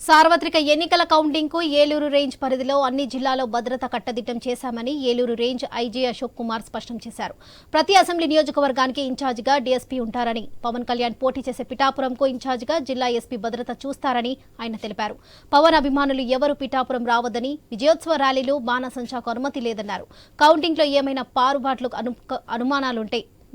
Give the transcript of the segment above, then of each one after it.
సార్వత్రిక ఎన్నికల కౌంటింగ్కు ఏలూరు రేంజ్ పరిధిలో అన్ని జిల్లాలో భద్రత కట్టదిట్టం చేశామని ఏలూరు రేంజ్ ఐజీ అశోక్ కుమార్ స్పష్టం చేశారు. ప్రతి అసెంబ్లీ నియోజకవర్గానికి ఇన్ఛార్జిగా డీఎస్పీ ఉంటారని పవన్ కళ్యాణ్ పోటీ చేసే పిఠాపురంకు ఇన్ఛార్జిగా జిల్లా ఎస్పీ భద్రత చూస్తారని ఆయన తెలిపారు. పవన్ అభిమానులు ఎవరు పిఠాపురం రావద్దని విజయోత్సవ ర్యాలీలు బాణసంచాకు అనుమతి లేదన్నారు. కౌంటింగ్లో ఏమైనా పారుబాట్లు అను అనుమానాలుంటే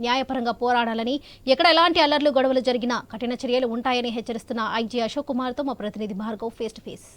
న్యాయపరంగా పోరాడాలని ఎక్కడ ఎలాంటి అల్లర్లు గొడవలు జరిగినా కఠిన చర్యలు ఉంటాయని హెచ్చరిస్తున్న ఐజీ అశోక్ కుమార్తో మా ప్రతినిధి భార్గవ్ ఫేస్ టు ఫేస్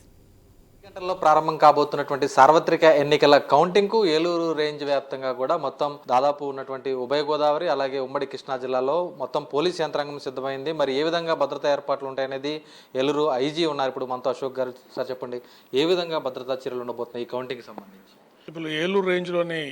గంటల్లో ప్రారంభం కాబోతున్నటువంటి సార్వత్రిక ఎన్నికల కౌంటింగ్కు ఏలూరు రేంజ్ వ్యాప్తంగా కూడా మొత్తం దాదాపు ఉన్నటువంటి ఉభయ గోదావరి అలాగే ఉమ్మడి కృష్ణా జిల్లాలో మొత్తం పోలీస్ యంత్రాంగం సిద్ధమైంది. మరి ఏ విధంగా భద్రతా ఏర్పాట్లు ఉంటాయనేది ఏలూరు ఐజీ ఉన్నారు. ఇప్పుడు మనతో అశోక్ గారు సార్ చెప్పండి ఏ విధంగా భద్రతా చర్యలు ఉండబోతున్నాయి ఈ కౌంటింగ్ సంబంధించి? ఇప్పుడు ఏలూరు రేంజ్లోని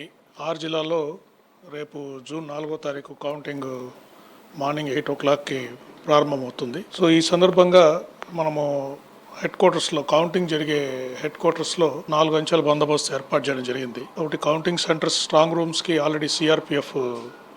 ఆరు జిల్లాల్లో రేపు జూన్ నాలుగో తారీఖు కౌంటింగ్ మార్నింగ్ ఎయిట్ ఓ క్లాక్కి ప్రారంభమవుతుంది. సో ఈ సందర్భంగా మనము హెడ్ క్వార్టర్స్లో కౌంటింగ్ జరిగే హెడ్ క్వార్టర్స్లో నాలుగు అంచెల బందోబస్తు ఏర్పాటు చేయడం జరిగింది. ఒకటి కౌంటింగ్ సెంటర్స్ స్ట్రాంగ్ రూమ్స్కి ఆల్రెడీ సిఆర్పిఎఫ్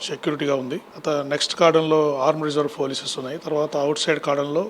సెక్యూరిటీగా ఉంది. అత నెక్స్ట్ కార్డన్లో ఆర్మ్ రిజర్వ్ పోలీసెస్ ఉన్నాయి. తర్వాత అవుట్ సైడ్ కార్డన్లో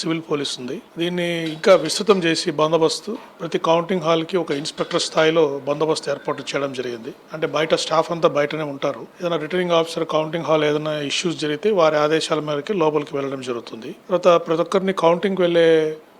సివిల్ పోలీస్ ఉంది. దీన్ని ఇంకా విస్తృతం చేసి బందోబస్తు ప్రతి కౌంటింగ్ హాల్కి ఒక ఇన్స్పెక్టర్ స్థాయిలో బందోబస్తు ఏర్పాటు చేయడం జరిగింది. అంటే బయట స్టాఫ్ అంతా బయటనే ఉంటారు. ఏదైనా రిటర్నింగ్ ఆఫీసర్ కౌంటింగ్ హాల్ ఏదైనా ఇష్యూస్ జరిగితే వారి ఆదేశాల మేరకు లోపలికి వెళ్ళడం జరుగుతుంది. తర్వాత ప్రతి ఒక్కరిని కౌంటింగ్ వెళ్ళే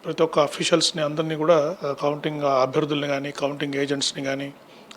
ప్రతి ఒక్క అఫీషియల్స్ని అందరినీ కూడా కౌంటింగ్ అభ్యర్థుల్ని కానీ కౌంటింగ్ ఏజెంట్స్ని కానీ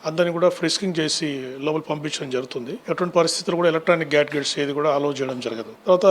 అందరిని కూడా ఫ్రిస్కింగ్ చేసి లోపల పంపించడం జరుగుతుంది. ఎటువంటి పరిస్థితులు కూడా ఎలక్ట్రానిక్ గ్యాట్ గేట్స్ ఏది కూడా అలో చేయడం జరగదు. తర్వాత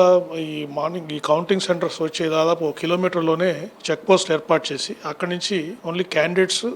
ఈ మార్నింగ్ ఈ కౌంటింగ్ సెంటర్స్ వచ్చే దాదాపు ఒక కిలోమీటర్లోనే చెక్ పోస్ట్ ఏర్పాటు చేసి అక్కడి నుంచి only candidates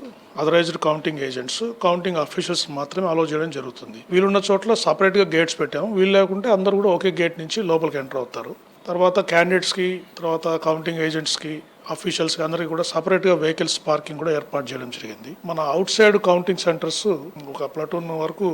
authorised counting agents counting officials మాత్రమే అలో చేయడం జరుగుతుంది. వీళ్ళున్న చోట్ల సపరేట్గా గేట్స్ పెట్టాము. వీళ్ళు లేకుంటే అందరూ కూడా ఒకే గేట్ నుంచి లోపలికి ఎంటర్ అవుతారు. తర్వాత క్యాండిడేట్స్కి తర్వాత కౌంటింగ్ ఏజెంట్స్కి అఫీషియల్స్కి అందరికీ కూడా సపరేట్గా వెహికల్స్ పార్కింగ్ కూడా ఏర్పాటు చేయడం జరిగింది. మన అవుట్ సైడ్ కౌంటింగ్ సెంటర్స్ ఒక ప్లటూన్ వరకు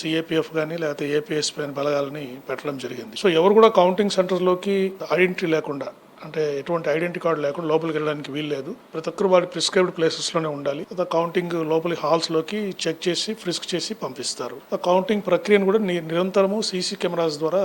సిఏపిఎఫ్ కానీ లేకపోతే ఏపీఎస్పీ అని బలగాలని పెట్టడం జరిగింది. సో ఎవరు కూడా కౌంటింగ్ సెంటర్లోకి ఐడెంటిటీ లేకుండా అంటే ఎటువంటి ఐడెంటిటీ కార్డు లేకుండా లోపలికి వెళ్ళడానికి వీలు లేదు. ప్రతి ఒక్కరు వారి ప్రిస్క్రైబ్డ్ ప్లేసెస్లోనే ఉండాలి. తర్వాత కౌంటింగ్ లోపలి హాల్స్లోకి చెక్ చేసి ఫ్రిస్క్ చేసి పంపిస్తారు. ఆ కౌంటింగ్ ప్రక్రియను కూడా నిరంతరము సీసీ కెమెరాస్ ద్వారా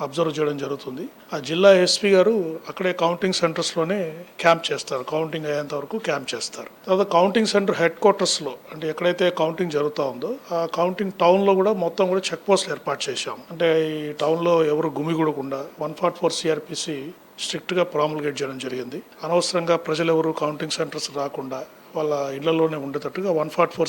అబ్జర్వ్ చేయడం జరుగుతుంది. ఆ జిల్లా ఎస్పీ గారు అక్కడే కౌంటింగ్ సెంటర్స్లోనే క్యాంప్ చేస్తారు. కౌంటింగ్ అయ్యేంత వరకు క్యాంప్ చేస్తారు. తర్వాత కౌంటింగ్ సెంటర్ హెడ్ క్వార్టర్స్లో అంటే ఎక్కడైతే కౌంటింగ్ జరుగుతూ ఉందో ఆ కౌంటింగ్ టౌన్లో కూడా మొత్తం కూడా చెక్ పోస్ట్లు ఏర్పాటు చేశాము. అంటే ఈ టౌన్లో ఎవరు గుమిగూడకుండా వన్ ఫార్టీ ఫోర్ సిఆర్పిసి స్ట్రిక్ట్గా ప్రాముల్గేట్ చేయడం జరిగింది. అనవసరంగా ప్రజలు ఎవరు కౌంటింగ్ సెంటర్స్ రాకుండా వాళ్ళ ఇళ్ళలోనే ఉండేటట్టుగా వన్ ఫార్టీ ఫోర్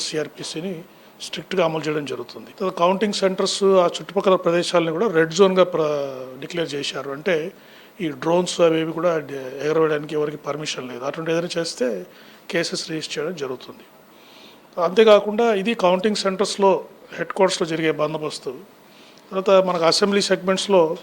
సిఆర్పిసిని స్ట్రిక్ట్గా అమలు చేయడం జరుగుతుంది. తర్వాత కౌంటింగ్ సెంటర్స్ ఆ చుట్టుపక్కల ప్రదేశాలను కూడా రెడ్ జోన్గా ప్ర డిక్లేర్ చేశారు. అంటే ఈ డ్రోన్స్ అవి కూడా ఎగరవేయడానికి ఎవరికి పర్మిషన్ లేదు. అటువంటి ఏదైనా చేస్తే కేసెస్ రిజిస్టర్ చేయడం జరుగుతుంది. అంతేకాకుండా ఇది కౌంటింగ్ సెంటర్స్లో హెడ్ క్వార్టర్స్లో జరిగే బందోబస్తు. తర్వాత మనకు అసెంబ్లీ సెగ్మెంట్స్లో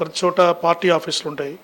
ప్రతి చోట పార్టీ ఆఫీసులు ఉంటాయి.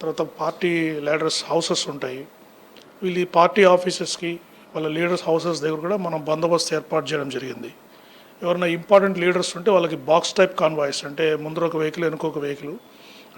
తర్వాత పార్టీ లీడర్స్ హౌసెస్ ఉంటాయి. వీళ్ళు పార్టీ ఆఫీసెస్కి వాళ్ళ లీడర్స్ హౌసెస్ దగ్గర కూడా మనం బందోబస్తు ఏర్పాటు చేయడం జరిగింది. ఎవరైనా ఇంపార్టెంట్ లీడర్స్ ఉంటే వాళ్ళకి బాక్స్ టైప్ కాన్వాయ్స్ అంటే ముందర ఒక వెహికల్ వెనుక ఒక వెహికల్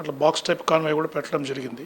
అట్లా బాక్స్ టైప్ కాన్వాయ్ కూడా పెట్టడం జరిగింది.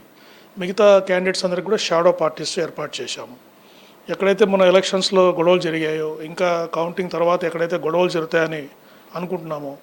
మిగతా క్యాండిడేట్స్ అందరికి కూడా షాడో పార్టీస్ ఏర్పాటు చేశాము. ఎక్కడైతే మన ఎలక్షన్స్లో గొడవలు జరిగాయో ఇంకా కౌంటింగ్ తర్వాత ఎక్కడైతే గొడవలు జరుగుతాయని అనుకుంటున్నామో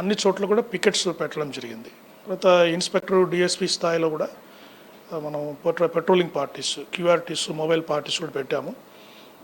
అన్ని చోట్ల కూడా పికెట్స్ పెట్టడం జరిగింది. తర్వాత ఇన్స్పెక్టర్ డిఎస్పీ స్థాయిలో కూడా మనం patrolling parties QRTs mobile parties కూడా పెట్టాము.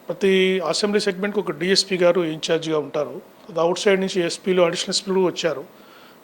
ప్రతి అసెంబ్లీ సెగ్మెంట్కి ఒక డిఎస్పీ గారు ఇన్ఛార్జిగా ఉంటారు. అవుట్ సైడ్ నుంచి ఎస్పీలు అడిషనల్ ఎస్పీలు వచ్చారు.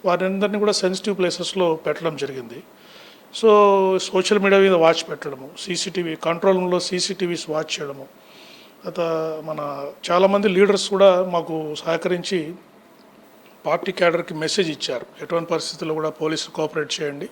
వారందరినీ కూడా సెన్సిటివ్ ప్లేసెస్లో పెట్టడం జరిగింది. సో సోషల్ మీడియా మీద వాచ్ పెట్టడము సీసీటీవీ కంట్రోల్ రూమ్లో సీసీటీవీస్ వాచ్ చేయడము తర్వాత మన చాలామంది లీడర్స్ కూడా మాకు సహకరించి పార్టీ క్యాడర్కి మెసేజ్ ఇచ్చారు. ఎటువంటి పరిస్థితుల్లో కూడా పోలీసులు కోఆపరేట్ చేయండి.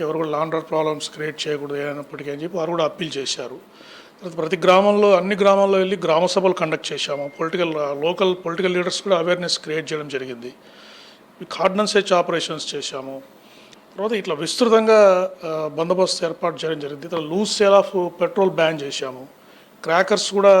ఎవరు కూడా లాండర్ ప్రాబ్లమ్స్ క్రియేట్ చేయకూడదు అయినప్పటికీ అని చెప్పి వారు కూడా అప్పీల్ చేశారు. ప్రతి గ్రామంలో అన్ని గ్రామాల్లో వెళ్ళి గ్రామ సభలు కండక్ట్ చేశాము. పొలిటికల్ లోకల్ పొలిటికల్ లీడర్స్ కూడా అవేర్నెస్ క్రియేట్ చేయడం జరిగింది. కార్డనెన్స్ హెచ్ ఆపరేషన్స్ చేశాము. తర్వాత ఇట్లా విస్తృతంగా బందోబస్తు ఏర్పాటు చేయడం జరిగింది. ఇట్లా loose sale of petrol ban చేశాము. క్రాకర్స్ కూడా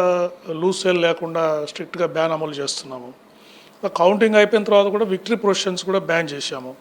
లూజ్ సేల్ లేకుండా స్ట్రిక్ట్గా బ్యాన్ అమలు చేస్తున్నాము. కౌంటింగ్ అయిపోయిన తర్వాత కూడా విక్టరీ ప్రొషన్స్ కూడా బ్యాన్ చేశాము.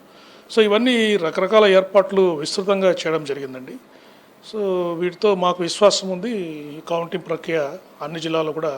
సో ఇవన్నీ రకరకాల ఏర్పాట్లు విస్తృతంగా చేయడం జరిగిందండి. సో వీటితో మాకు విశ్వాసం ఉంది. ఈ కౌంటింగ్ ప్రక్రియ అన్ని జిల్లాలో కూడా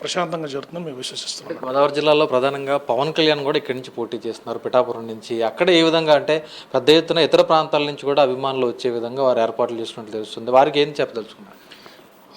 ప్రశాంతంగా జరుగుతుందని మేము విశ్వసిస్తున్నాం. గోదావరి జిల్లాలో ప్రధానంగా పవన్ కళ్యాణ్ కూడా ఇక్కడి నుంచి పోటీ చేస్తున్నారు పిఠాపురం నుంచి. అక్కడ ఏ విధంగా అంటే పెద్ద ఎత్తున ఇతర ప్రాంతాల నుంచి కూడా అభిమానులు వచ్చే విధంగా వారు ఏర్పాట్లు చేసుకున్నట్లు తెలుస్తుంది. వారికి ఏం చెప్పదలుచుకున్నారు?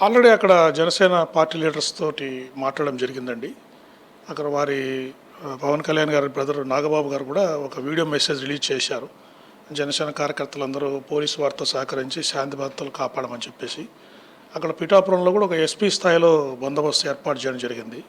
ఆల్రెడీ అక్కడ జనసేన పార్టీ లీడర్స్ తోటి మాట్లాడడం జరిగిందండి. అక్కడ వారి పవన్ కళ్యాణ్ గారి బ్రదర్ నాగబాబు గారు కూడా ఒక వీడియో మెసేజ్ రిలీజ్ చేశారు. జనసేన కార్యకర్తలందరూ పోలీసు వారితో సహకరించి శాంతి భద్రతలు కాపాడమని చెప్పేసి అక్కడ పిఠాపురంలో కూడా ఒక ఎస్పీ స్థాయిలో బందోబస్తు ఏర్పాటు చేయడం జరిగింది.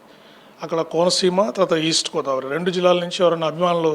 అక్కడ కోనసీమ తర్వాత ఈస్ట్ గోదావరి రెండు జిల్లాల నుంచి ఎవరైనా అభిమానులు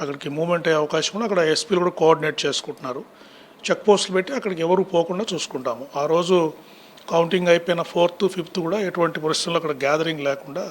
అక్కడికి మూవ్మెంట్ అయ్యే అవకాశం కూడా అక్కడ ఎస్పీలు కూడా కోఆర్డినేట్ చేసుకుంటున్నారు. చెక్ పోస్టులు పెట్టి అక్కడికి ఎవరు పోకుండా చూసుకుంటాము. ఆ రోజు కౌంటింగ్ అయిపోయిన ఫోర్త్ ఫిఫ్త్ కూడా ఎటువంటి పరిస్థితుల్లో అక్కడ గ్యాదరింగ్ లేకుండా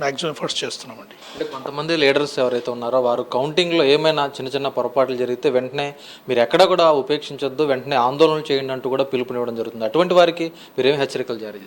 మ్యాక్సిమం ఎఫర్ట్స్ చేస్తున్నామండి. అంటే కొంతమంది లీడర్స్ ఎవరైతే ఉన్నారో వారు కౌంటింగ్లో ఏమైనా చిన్న చిన్న పొరపాట్లు జరిగితే వెంటనే మీరు ఎక్కడ కూడా ఉపేక్షించొద్దు వెంటనే ఆందోళన చేయండి అంటూ కూడా పిలుపునివ్వడం జరుగుతుంది. అటువంటి వారికి మీరేం హెచ్చరికలు జారీ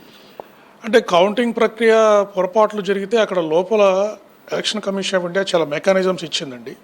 అంటే కౌంటింగ్ ప్రక్రియ పొరపాట్లు జరిగితే అక్కడ లోపల ఎలక్షన్ కమిషన్ ఆఫ్ ఇండియా చాలా మెకానిజమ్స్ ఇచ్చిందండి.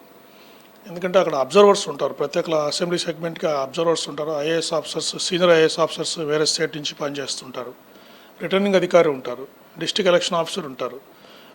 ఎందుకంటే అక్కడ అబ్జర్వర్స్ ఉంటారు. ప్రతి ఒక్క అసెంబ్లీ సెగ్మెంట్కి అబ్జర్వర్స్ ఉంటారు. IAS officers senior IAS officers వేరే స్టేట్ నుంచి పనిచేస్తుంటారు. రిటర్నింగ్ అధికారి ఉంటారు. డిస్ట్రిక్ట్ ఎలక్షన్ ఆఫీసర్ ఉంటారు.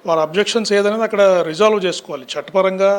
వారి అబ్జెక్షన్స్ ఏదనేది అక్కడ రిజాల్వ్ చేసుకోవాలి. చట్టపరంగా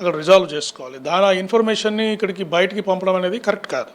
అక్కడ రిజాల్వ్ చేసుకోవాలి. దాని ఆ ఇన్ఫర్మేషన్ని ఇక్కడికి బయటికి పంపడం అనేది కరెక్ట్ కాదు.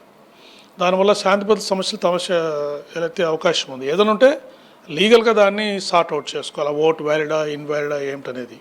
దానివల్ల శాంతి భద్రత సమస్యలు సమస్య ఎలెత్తే అవకాశం ఉంది. ఏదైనా ఉంటే లీగల్గా దాన్ని సార్ట్ అవుట్ చేసుకోవాలి. ఓట్ వ్యాలిడా ఇన్వాలిడా ఏమిటనేది.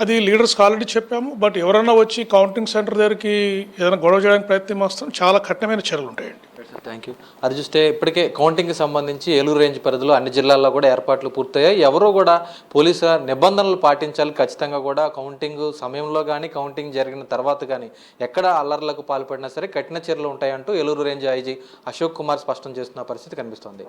అది లీడర్స్కి ఆల్రెడీ చెప్పాము. బట్ ఎవరైనా వచ్చి కౌంటింగ్ సెంటర్ దగ్గరికి ఏదైనా గొడవ చేయడానికి ప్రయత్నం వస్తాం చాలా కఠినమైన చర్యలు ఉంటాయండి. థ్యాంక్ యూ అది చూస్తే ఇప్పటికే కౌంటింగ్కి సంబంధించి ఏలూరు రేంజ్ పరిధిలో అన్ని జిల్లాల్లో కూడా ఏర్పాట్లు పూర్తయ్యాయి. ఎవరూ కూడా పోలీసు నిబంధనలు పాటించాలి. ఖచ్చితంగా కూడా కౌంటింగ్ సమయంలో కానీ కౌంటింగ్ జరిగిన తర్వాత కానీ ఎక్కడ అల్లర్లకు పాల్పడినా సరే కఠిన చర్యలు ఉంటాయంటూ ఏలూరు రేంజ్ ఐజీ అశోక్ కుమార్ స్పష్టం చేస్తున్న పరిస్థితి కనిపిస్తోంది.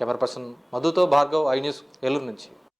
కెమెరా పర్సన్ మధుతో భార్గవ్ ఐ న్యూస్ ఏలూరు నుంచి.